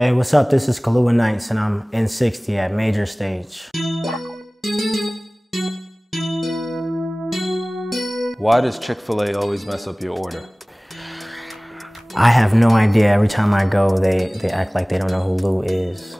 Hey, what's up? This is Killua Nights, and I'm in60 at Major Stage. Why does Chick fil A always mess up your order? I have no idea. Every time I go, they, they act like they don't know who Lou is.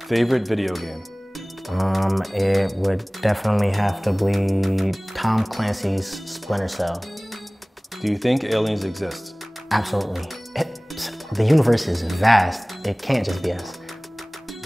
Favorite video game? Um, it would definitely have to be Tom Clancy's Splinter Cell. Do you think aliens exist? Absolutely. The universe is vast. It can't just be us.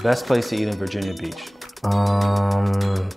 Best place to eat in Virginia Beach? Um,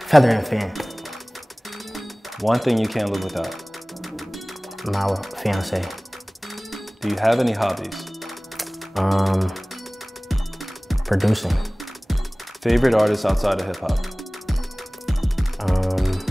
Feather and Fin, One thing you can't live without? my fiance. Do you have any hobbies? Um, producing. Favorite artist outside of hip hop? Um,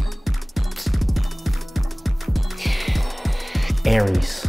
Aries.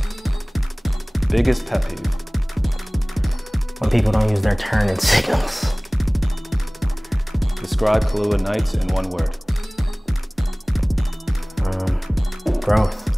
Biggest pet peeve? When people don't use their turn in signals. Describe Killua Nights in one word. Um, growth.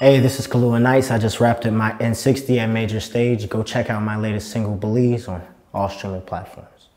Hey, this is Killua Nights. I just wrapped up my in60 at Major Stage. Go check out my latest single, Belize, on all streaming platforms.